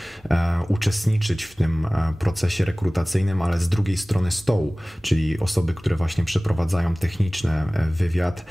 uczestniczyć w tym procesie rekrutacyjnym, ale z drugiej strony stołu, czyli osoby, które właśnie przeprowadzają techniczny wywiad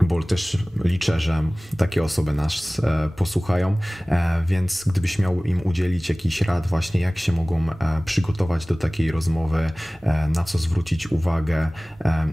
bo też liczę, że takie osoby nas e, posłuchają, e, więc gdybyś miał im udzielić jakiś rad właśnie, jak się mogą e, przygotować do takiej rozmowy, na co zwrócić uwagę,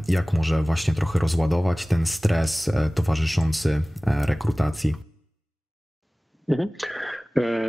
jak może właśnie trochę rozładować ten stres towarzyszący rekrutacji. Mhm.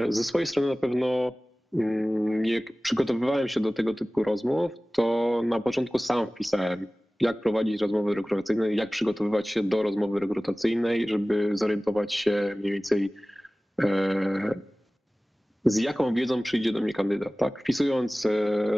Ze swojej strony na pewno mm, jak przygotowywałem się do tego typu rozmów, to na początku sam wpisałem jak prowadzić rozmowy rekrutacyjne, jak przygotowywać się do rozmowy rekrutacyjnej, żeby zorientować się mniej więcej e, z jaką wiedzą przyjdzie do mnie kandydat. Tak, wpisując e,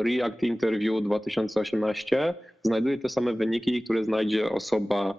React Interview 2018, znajduję te same wyniki, które znajdzie osoba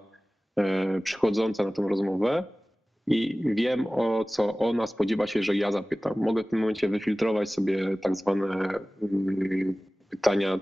e, przychodząca na tę rozmowę i wiem, o co ona spodziewa się, że ja zapytam. Mogę w tym momencie wyfiltrować sobie tak zwane mm, pytania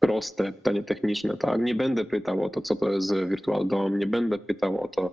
proste pytanie techniczne, tak? Nie będę pytał o to, co to jest Virtual DOM, nie będę pytał o to,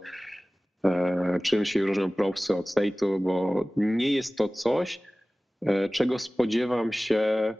e, czym się różnią propsy od state'u, bo nie jest to coś, e, czego spodziewam się,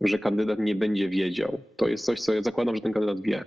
że kandydat nie będzie wiedział. To jest coś, co ja zakładam, że ten kandydat wie.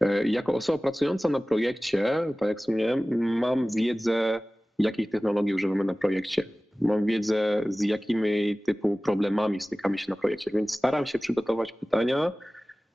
E, jako osoba pracująca na projekcie, tak jak wspomniałem, mam wiedzę, jakich technologii używamy na projekcie mam wiedzę, z jakimi typu problemami stykamy się na projekcie, więc staram się przygotować pytania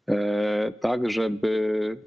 e, tak, żeby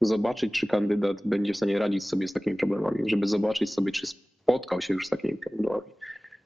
zobaczyć, czy kandydat będzie w stanie radzić sobie z takimi problemami, żeby zobaczyć sobie, czy spotkał się już z takimi problemami.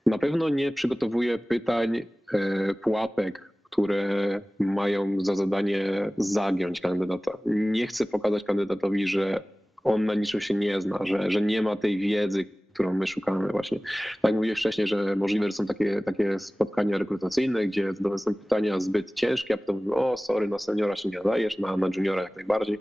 Na pewno nie przygotowuję pytań, e, pułapek, które mają za zadanie zagiąć kandydata. Nie chcę pokazać kandydatowi, że on na niczym się nie zna, że, że nie ma tej wiedzy, którą my szukamy właśnie. Tak mówiłem wcześniej, że możliwe, że są takie, takie spotkania rekrutacyjne, gdzie są pytania zbyt ciężkie, a potem mówię, o sorry, na seniora się nie nadajesz, na, na juniora jak najbardziej.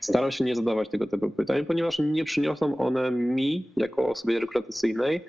Staram się nie zadawać tego typu pytań, ponieważ nie przyniosą one mi, jako osobie rekrutacyjnej,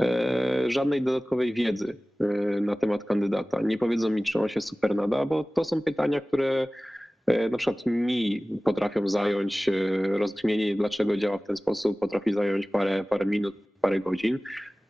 e, żadnej dodatkowej wiedzy e, na temat kandydata. Nie powiedzą mi, czy on się super nada, bo to są pytania, które na przykład mi potrafią zająć e, rozkminienie, dlaczego działa w ten sposób, potrafi zająć parę, parę minut, parę godzin,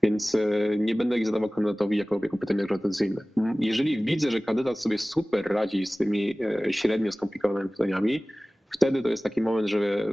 więc e, nie będę ich zadawał kandydatowi jako, jako pytania rekrutacyjne. Jeżeli widzę, że kandydat sobie super radzi z tymi średnio skomplikowanymi pytaniami, wtedy to jest taki moment, że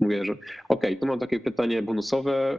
mówię, że ok, tu mam takie pytanie bonusowe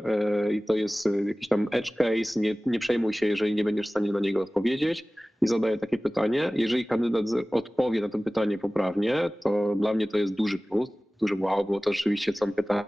i to jest jakiś tam edge case, nie, nie przejmuj się, jeżeli nie będziesz w stanie na niego odpowiedzieć i zadaję takie pytanie. Jeżeli kandydat odpowie na to pytanie poprawnie, to dla mnie to jest duży plus, duży wow, bo to rzeczywiście są pytania,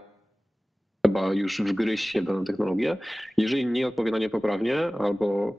trzeba już wgryźć się w daną technologię. Jeżeli nie odpowie na nie poprawnie albo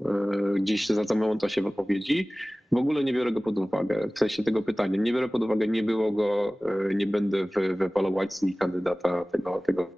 e, gdzieś zamęta się w odpowiedzi, w ogóle nie biorę go pod uwagę, w sensie tego pytania. Nie biorę pod uwagę, nie było go, e, nie będę w ewaluacji kandydata tego, tego.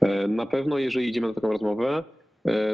E, na pewno, jeżeli idziemy na taką rozmowę,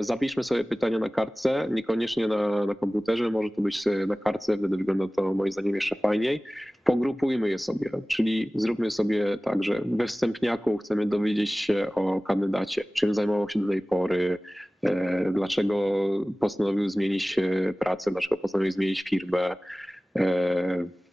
zapiszmy sobie pytania na kartce, niekoniecznie na, na komputerze, może to być na kartce, wtedy wygląda to moim zdaniem jeszcze fajniej. Pogrupujmy je sobie, czyli zróbmy sobie tak, że we wstępniaku chcemy dowiedzieć się o kandydacie, czym zajmował się do tej pory, e, dlaczego postanowił zmienić e, pracę, dlaczego postanowił zmienić firmę,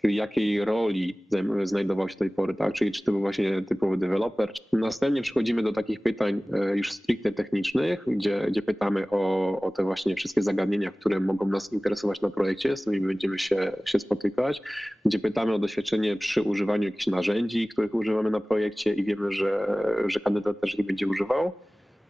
jakiej roli znajdował się do tej pory, tak? Czyli czy to był właśnie typowy deweloper. Następnie przechodzimy do takich pytań e, już stricte technicznych, gdzie, gdzie pytamy o, o te właśnie wszystkie zagadnienia, które mogą nas interesować na projekcie, z którymi będziemy się, się spotykać, gdzie pytamy o doświadczenie przy używaniu jakichś narzędzi, których używamy na projekcie i wiemy, że, że kandydat też ich będzie używał.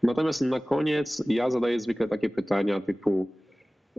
Natomiast na koniec ja zadaję zwykle takie pytania typu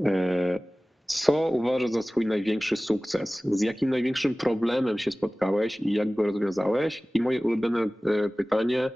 e, co uważasz za swój największy sukces? Z jakim największym problemem się spotkałeś i jak go rozwiązałeś? I moje ulubione e, pytanie,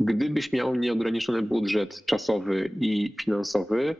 gdybyś miał nieograniczony budżet czasowy i finansowy,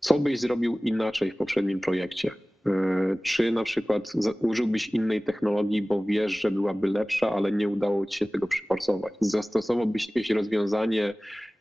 co byś zrobił inaczej w poprzednim projekcie? E, czy na przykład użyłbyś innej technologii, bo wiesz, że byłaby lepsza, ale nie udało ci się tego przyforsować? Zastosowałbyś jakieś rozwiązanie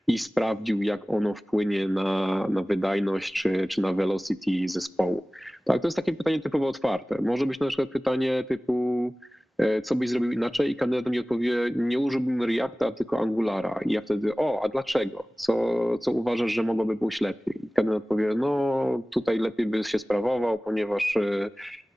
i sprawdził, jak ono wpłynie na, na wydajność czy, czy na velocity zespołu. Tak, to jest takie pytanie typowo otwarte. Może być na przykład pytanie typu, e, co byś zrobił inaczej i kandydat mi odpowie, nie użyłbym Reacta, tylko Angulara. I ja wtedy, o, a dlaczego? Co, co uważasz, że mogłoby pójść lepiej? I kandydat powie, no tutaj lepiej by się sprawował, ponieważ e,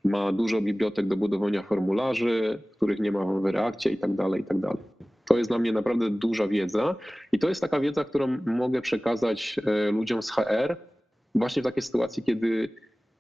ma dużo bibliotek do budowania formularzy, których nie ma w Reakcie i tak dalej, i tak dalej. To jest dla mnie naprawdę duża wiedza i to jest taka wiedza, którą mogę przekazać ludziom z HR właśnie w takiej sytuacji, kiedy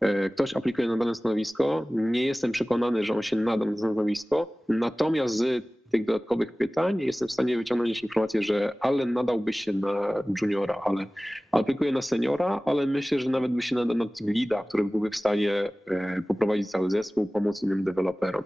E, ktoś aplikuje na dane stanowisko, nie jestem przekonany, że on się nada na stanowisko, natomiast z tych dodatkowych pytań jestem w stanie wyciągnąć informację, że ale nadałby się na juniora, ale aplikuje na seniora, ale myślę, że nawet by się nadał na team leada, który byłby w stanie e, poprowadzić cały zespół, pomóc innym deweloperom.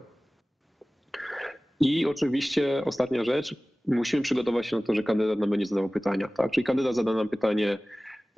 I oczywiście ostatnia rzecz, musimy przygotować się na to, że kandydat nam będzie zadawał pytania. Tak? Czyli kandydat zada nam pytanie,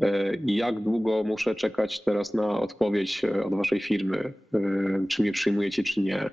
E, jak długo muszę czekać teraz na odpowiedź e, od waszej firmy, e, czy mnie przyjmujecie, czy nie.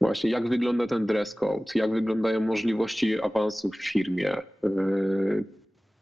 Właśnie jak wygląda ten dress code, jak wyglądają możliwości awansu w firmie,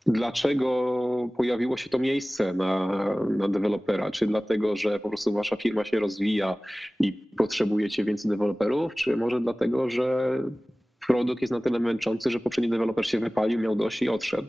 dlaczego pojawiło się to miejsce na, na dewelopera? Czy dlatego, że po prostu wasza firma się rozwija i potrzebujecie więcej deweloperów, czy może dlatego, że produkt jest na tyle męczący, że poprzedni deweloper się wypalił, miał dość i odszedł?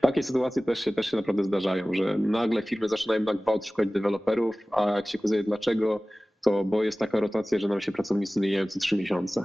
Takie sytuacje też się, też się naprawdę zdarzają, że nagle firmy zaczynają na gwałt szukać deweloperów, a jak się okazuje dlaczego, to bo jest taka rotacja, że nam się pracownicy zmieniają co trzy miesiące.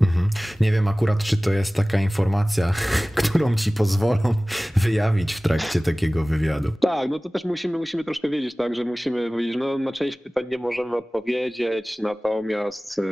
Mhm. Nie wiem akurat, czy to jest taka informacja, którą ci pozwolą wyjawić w trakcie takiego wywiadu. Tak, no to też musimy, musimy troszkę wiedzieć, tak, że musimy powiedzieć, no na część pytań nie możemy odpowiedzieć, natomiast e,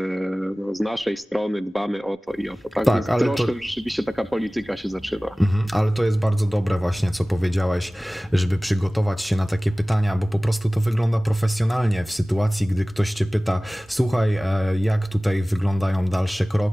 no, z naszej strony dbamy o to i o to. Tak, tak Więc ale troszkę to... rzeczywiście taka polityka się zaczyna. Mhm, ale to jest bardzo dobre właśnie, co powiedziałeś, żeby przygotować się na takie pytania, bo po prostu to wygląda profesjonalnie w sytuacji, gdy ktoś cię pyta, słuchaj, e, jak tutaj wyglądają dalsze kroki,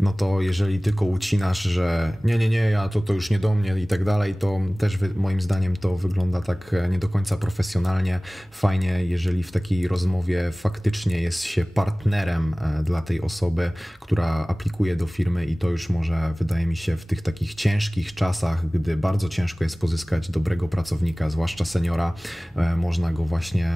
no to jeżeli tylko ucinasz, że nie, nie, nie, ja to, to już nie do mnie i tak dalej, to też moim zdaniem to wygląda tak e, nie do końca profesjonalnie. Fajnie, jeżeli w takiej rozmowie faktycznie jest się partnerem e, dla tej osoby, która aplikuje do firmy i to już może, wydaje mi się, w tych takich ciężkich czasach, gdy bardzo ciężko jest pozyskać dobrego pracownika, zwłaszcza seniora, e, można go właśnie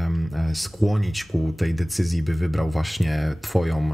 skłonić ku tej decyzji, by wybrał właśnie Twoją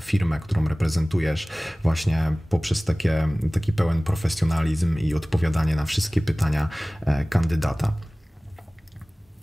firmę, którą reprezentuje prezentujesz właśnie poprzez takie, taki pełen profesjonalizm i odpowiadanie na wszystkie pytania e, kandydata.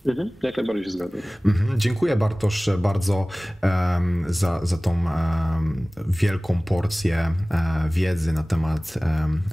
Mhm, jak najbardziej się zgadzam. Mhm, dziękuję Bartosz bardzo um, za, za tą um, wielką porcję um, wiedzy na temat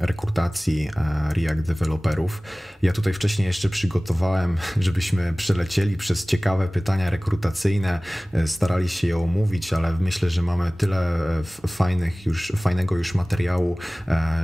rekrutacji e, React deweloperów. Ja tutaj wcześniej jeszcze przygotowałem, żebyśmy przelecieli przez ciekawe pytania rekrutacyjne, e, starali się je omówić, ale myślę, że mamy tyle fajnych już, fajnego już materiału,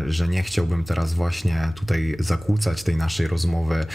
że nie chciałbym teraz właśnie tutaj zakłócać tej naszej rozmowy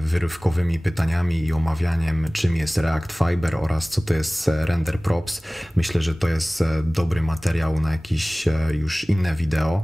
wyrywkowymi pytaniami i omawianiem, czym jest React Fiber oraz co to jest e, Render Props. Myślę, że to jest e, dobry materiał na jakieś e, już inne wideo,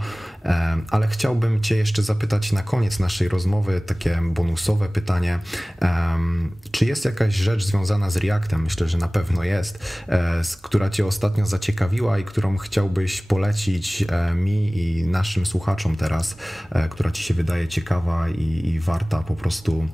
ale chciałbym Cię jeszcze zapytać na koniec naszej rozmowy takie bonusowe pytanie. Czy jest jakaś rzecz związana z Reactem? Myślę, że na pewno jest, która Cię ostatnio zaciekawiła i którą chciałbyś polecić mi i naszym słuchaczom teraz, która Ci się wydaje ciekawa i, i warta po prostu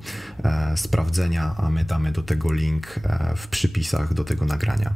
sprawdzenia a my damy do tego link e, w przypisach do tego nagrania.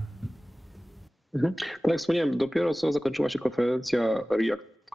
Mhm. Tak jak wspomniałem, dopiero co zakończyła się konferencja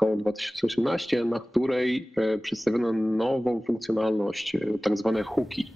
ReactCon 2018, na której e, przedstawiono nową funkcjonalność, e, tak zwane hooki.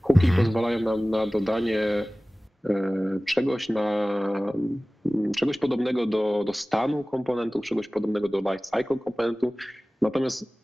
Hooki mhm. pozwalają nam na dodanie czegoś, na, czegoś podobnego do, do stanu komponentów, czegoś podobnego do lifecycle komponentu, natomiast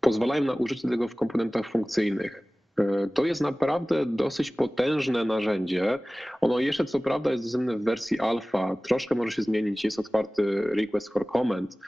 pozwalają na użycie tego w komponentach funkcyjnych. E, to jest naprawdę dosyć potężne narzędzie. Ono jeszcze co prawda jest dostępne w wersji alfa, troszkę może się zmienić, jest otwarty request for comment, e,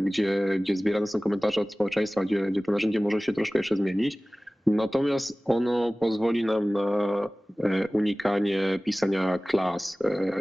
gdzie, gdzie zbierane są komentarze od społeczeństwa, gdzie, gdzie to narzędzie może się troszkę jeszcze zmienić. Natomiast ono pozwoli nam na e, unikanie pisania klas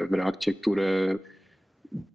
w reakcie, które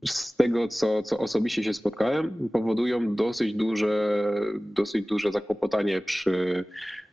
z tego, co, co osobiście się spotkałem, powodują dosyć duże, dosyć duże zakłopotanie przy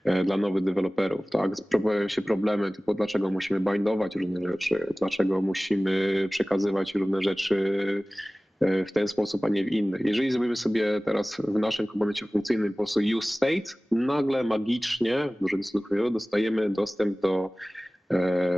E, dla nowych deweloperów. Tak? Pojawiają się problemy typu dlaczego musimy bindować różne rzeczy, dlaczego musimy przekazywać różne rzeczy e, w ten sposób, a nie w inny. Jeżeli zrobimy sobie teraz w naszym komponencie funkcyjnym po prostu use state, nagle magicznie w dużym dostajemy dostęp do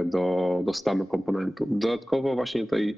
do, do stanu komponentu. Dodatkowo właśnie tutaj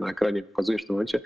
na ekranie pokazujesz w tym momencie,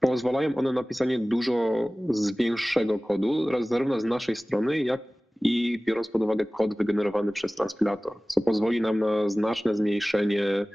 pozwalają one na pisanie dużo większego kodu, zarówno z naszej strony, jak i biorąc pod uwagę kod wygenerowany przez transpilator, co pozwoli nam na znaczne zmniejszenie e,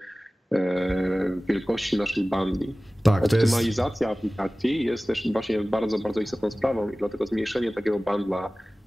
wielkości naszych bundli. Tak, Optymalizacja jest... aplikacji jest też właśnie bardzo, bardzo istotną sprawą i dlatego zmniejszenie takiego bundla E,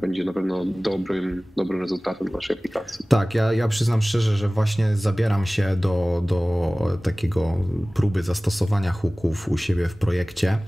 będzie na pewno dobrym, dobrym rezultatem naszej aplikacji. Tak, ja, ja przyznam szczerze, że właśnie zabieram się do, do takiego próby zastosowania hooków u siebie w projekcie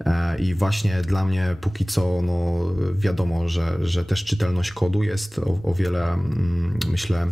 e, i właśnie dla mnie póki co no, wiadomo, że, że też czytelność kodu jest o, o wiele, mm, myślę,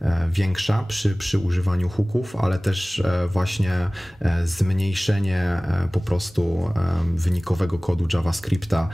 e, większa przy, przy używaniu hooków, ale też właśnie zmniejszenie po prostu wynikowego kodu JavaScripta,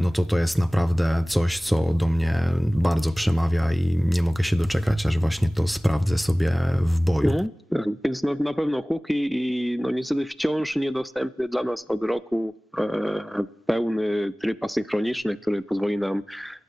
no to to jest naprawdę coś, co do mnie bardzo przemawia i nie mogę się doczekać, aż właśnie to sprawdzę sobie w boju. Mhm. Tak, więc no, na pewno hooki i no niestety wciąż niedostępny dla nas od roku e, pełny tryb asynchroniczny, który pozwoli nam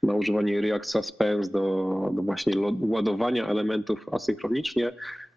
na używanie React Suspense do, do właśnie ładowania elementów asynchronicznie,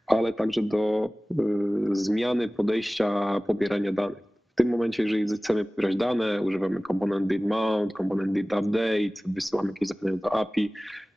ale także do y, zmiany podejścia pobierania danych. W tym momencie, jeżeli chcemy pobierać dane, używamy komponent did mount, komponent did update, wysyłamy jakieś zapytania do API.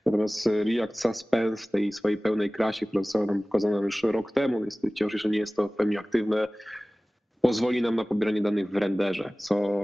Natomiast React Suspense w tej swojej pełnej krasie, która została nam pokazana już rok temu, jest wciąż jeszcze nie jest to w pełni aktywne, pozwoli nam na pobieranie danych w renderze, co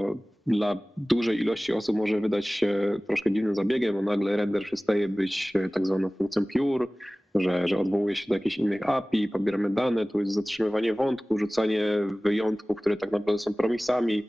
dla dużej ilości osób może wydać się troszkę dziwnym zabiegiem, bo nagle render przestaje być tak zwaną funkcją pure, że, że odwołuje się do jakichś innych API, pobieramy dane, tu jest zatrzymywanie wątku, rzucanie wyjątków, które tak naprawdę są promisami.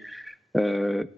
E,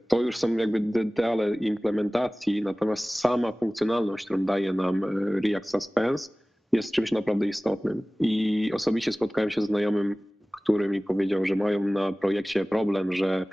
to już są jakby detale implementacji, natomiast sama funkcjonalność, którą daje nam e, React Suspense, jest czymś naprawdę istotnym. I osobiście spotkałem się z znajomym, który mi powiedział, że mają na projekcie problem, że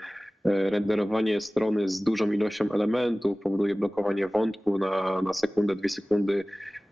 e, renderowanie strony z dużą ilością elementów powoduje blokowanie wątku na, na sekundę, dwie sekundy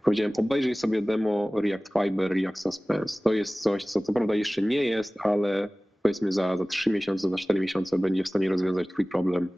powiedziałem, obejrzyj sobie demo React Fiber, React Suspense. To jest coś, co co prawda jeszcze nie jest, ale powiedzmy za, za 3 miesiące, za 4 miesiące będzie w stanie rozwiązać twój problem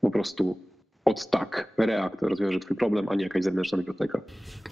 po prostu od tak. React rozwiąże twój problem, a nie jakaś zewnętrzna biblioteka.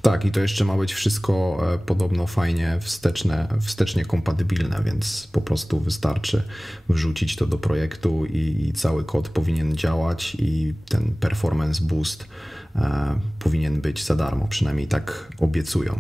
Tak, i to jeszcze ma być wszystko e, podobno fajnie wsteczne, wstecznie kompatybilne, więc po prostu wystarczy wrzucić to do projektu i, i cały kod powinien działać i ten performance boost E, powinien być za darmo, przynajmniej tak obiecują.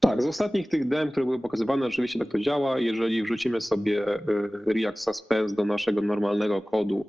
Tak, z ostatnich tych dem, które były pokazywane, oczywiście tak to działa. Jeżeli wrzucimy sobie e, React Suspense do naszego normalnego kodu,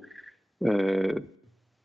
e,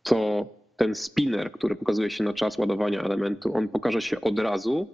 to ten spinner, który pokazuje się na czas ładowania elementu, on pokaże się od razu.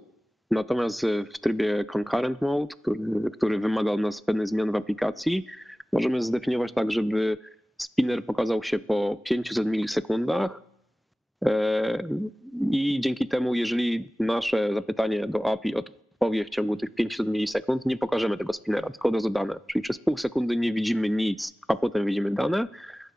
Natomiast w trybie concurrent mode, który, który wymaga od nas pewnych zmian w aplikacji, możemy zdefiniować tak, żeby spinner pokazał się po 500 milisekundach, E, I dzięki temu, jeżeli nasze zapytanie do API odpowie w ciągu tych 500 milisekund, nie pokażemy tego spinera, tylko od razu dane. Czyli przez pół sekundy nie widzimy nic, a potem widzimy dane.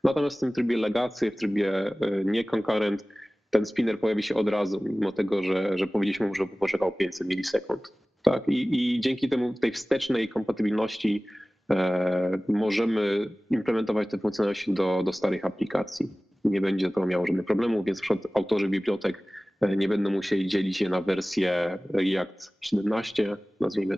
Natomiast w tym trybie legacy, w trybie e, nie concurrent, ten spinner pojawi się od razu, mimo tego, że, że powiedzieliśmy mu, że poczekał 500 milisekund. Tak? I, I dzięki temu tej wstecznej kompatybilności e, możemy implementować te funkcjonalności do, do starych aplikacji nie będzie to miało żadnych problemów, więc autorzy bibliotek e, nie będą musieli dzielić je na wersję React 17, nazwijmy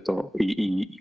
to, i, i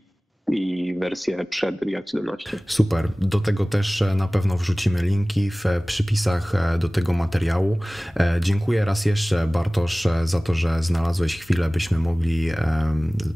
i wersję przed React 17. Super. Do tego też e, na pewno wrzucimy linki w e, przypisach e, do tego materiału. Dziękuję raz jeszcze Bartosz za to, że znalazłeś chwilę, byśmy mogli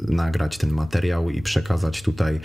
nagrać ten materiał i przekazać tutaj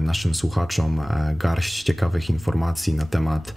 naszym słuchaczom garść ciekawych informacji na temat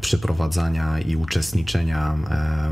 przeprowadzania i uczestniczenia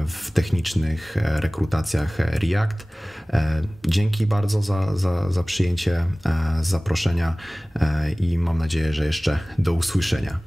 w technicznych rekrutacjach React. Dzięki bardzo za, za, za przyjęcie zaproszenia zaproszenia e, i mam nadzieję, że jeszcze do usłyszenia.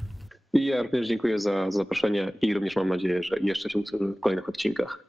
Ja również dziękuję za zaproszenie i również mam nadzieję, że jeszcze się usłyszymy w kolejnych odcinkach.